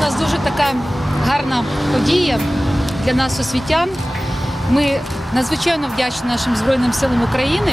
У нас дуже така гарна подія для нас, освітян. Ми надзвичайно вдячні нашим Збройним силам України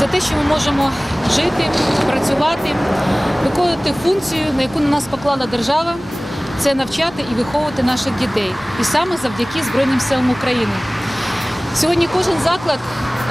за те, що ми можемо жити, працювати, виконувати функцію, на яку на нас поклала держава. Це навчати і виховувати наших дітей. І саме завдяки Збройним силам України. Сьогодні кожен заклад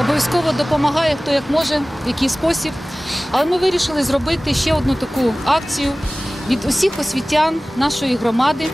обов'язково допомагає, хто як може, в який спосіб. Але ми вирішили зробити ще одну таку акцію від усіх освітян нашої громади,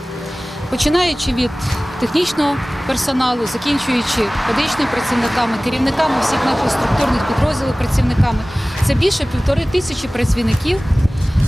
починаючи від технічного персоналу, закінчуючи педагогічними працівниками, керівниками всіх наших структурних підрозділів, працівниками. Це більше півтори тисячі працівників.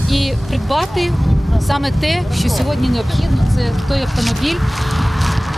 І придбати саме те, що сьогодні необхідно, це той автомобіль,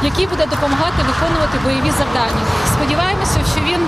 який буде допомагати виконувати бойові завдання. Сподіваємося, що він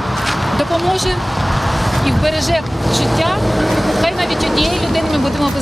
допоможе і вбереже життя.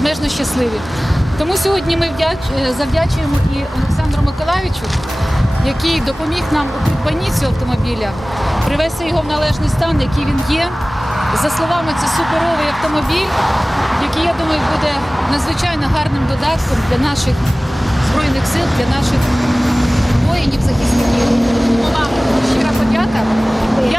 Безмежно щасливі. Тому сьогодні ми е, завдячуємо і Олександру Миколаївичу, який допоміг нам у придбанні цього автомобіля, привести його в належний стан, який він є. За словами, це суперовий автомобіль, який, я думаю, буде надзвичайно гарним додатком для наших збройних сил, для наших воїнів, захисників.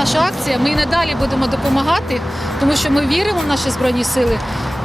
Наша акція. Ми і надалі будемо допомагати, тому що ми віримо в наші збройні сили.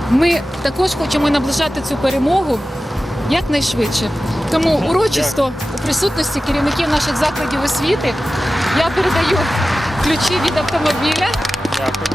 Ми також хочемо наближати цю перемогу якнайшвидше. Тому урочисто у присутності керівників наших закладів освіти я передаю ключі від автомобіля,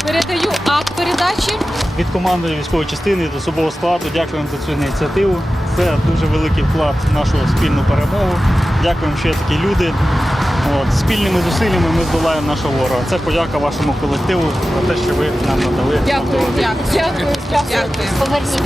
передаю акт передачі. Від команди військової частини до особового складу дякуємо за цю ініціативу. Це дуже великий вклад в нашу спільну перемогу. Дякуємо, що є такі люди. От, спільними зусиллями ми здолаємо нашого ворога. Це подяка вашому колективу за те, що ви нам надали. Дякую, дякую. дякую, дякую. Поверніть.